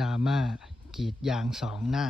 ดราม่ากรีดยางสองหน้า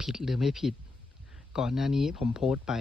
ผิดหรือไม่ผิด ก่อนหน้านี้ผมโพสต์ไป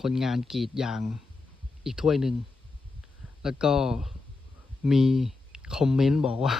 คนงานกรีดยางอีกถ้วยหนึ่ง แล้วก็มีคอมเมนต์บอกว่า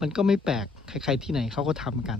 มันก็ไม่แปลก ใครๆที่ไหนเขาก็ทำกัน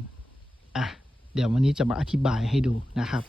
อะ เดี๋ยววันนี้จะมาอธิบายให้ดูนะครับ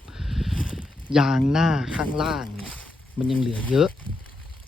ยางหน้าข้างล่างเนี่ยมันยังเหลือเยอะ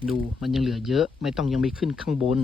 ดูมันยังเหลือเยอะ ไม่ต้องยังไปขึ้นข้างบน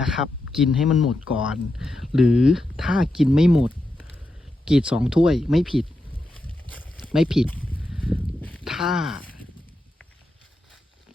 นะครับ กินให้มันหมดก่อน หรือถ้ากินไม่หมดกรีดสองถ้วยไม่ผิด ไม่ผิด ถ้า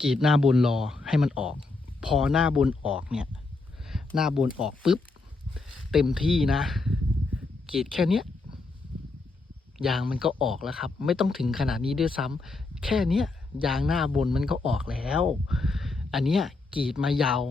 กรีดหน้าบนรอให้มันออก พอหน้าบนออกเนี่ย หน้าบนออกปุ๊บ เต็มที่นะกรีดแค่เนี้ยยางมันก็ออกแล้วครับ ไม่ต้องถึงขนาดนี้ด้วยซ้ำแค่เนี้ยยางหน้าบนมันก็ออกแล้ว อันเนี้ยกรีดมายาว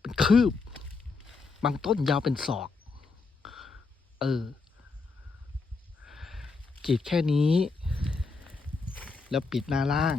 เป็นคืบ บางต้นยาวเป็นศอก เออ กรีดแค่นี้ แล้วปิดหน้าล่าง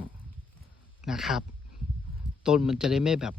นะครับ ต้นมันจะได้ไม่แบบ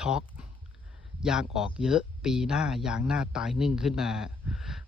ช็อก ยางออกเยอะปีหน้ายางหน้าตายนึ่งขึ้นมา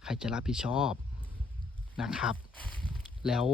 ใครจะรับผิดชอบนะครับ แล้ว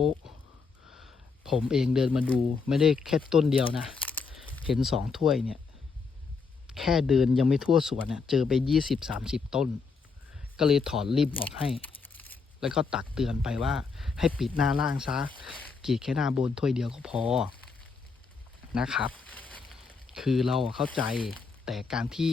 ผมเองเดินมาดูไม่ได้แค่ต้นเดียวนะ เห็นสองถ้วยเนี่ย แค่เดินยังไม่ทั่วสวนเนี่ยเจอไปยี่สิบสามสิบต้น ก็เลยถอนริมออกให้ แล้วก็ตักเตือนไปว่า ให้ปิดหน้าล่างซะกรีดแค่หน้าบนถ้วยเดียวก็พอนะครับ คือเราเข้าใจแต่การที่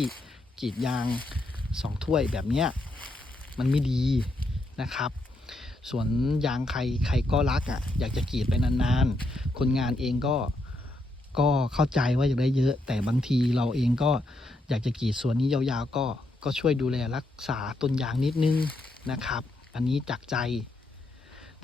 กรีดยางสองถ้วยแบบเนี้ยมันไม่ดีนะครับส่วนยางใครใครก็รักอะ่ะ อยากจะกรีดไปนานๆ คนงานเองก็ ก็เข้าใจว่าอยากได้เยอะ แต่บางทีเราเองก็อยากจะกรีดส่วนนี้ยาวๆ ก็ก็ช่วยดูแลรักษาต้นยางนิดนึงนะครับ อันนี้จากใจ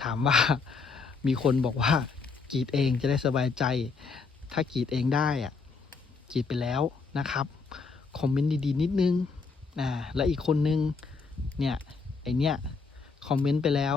ถามว่ามีคนบอกว่ากรีดเองจะได้สบายใจ ถ้ากรีดเองได้อะกรีดไปแล้วนะครับคอมเมนต์ดีๆนิดนึงอ่าและอีกคนนึงเนี่ยไอเนี้ยคอมเมนต์ไปแล้ว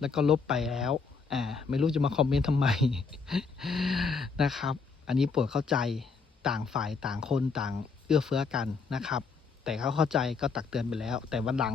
แล้วก็ลบไปแล้วอ่าไม่รู้จะมาคอมเมนต์ทำไมนะครับ อันนี้โปรดเข้าใจต่างฝ่ายต่างคนต่างเอื้อเฟื้อกันนะครับ แต่เขาเข้าใจก็ตักเตือนไปแล้ว แต่วันหลัง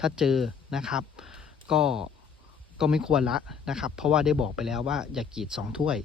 ถ้าเจอนะครับ ก็ก็ไม่ควรละนะครับ เพราะว่าได้บอกไปแล้วว่าอย่ากรีดสองถ้วย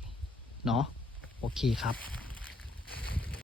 เนาะโอเคครับ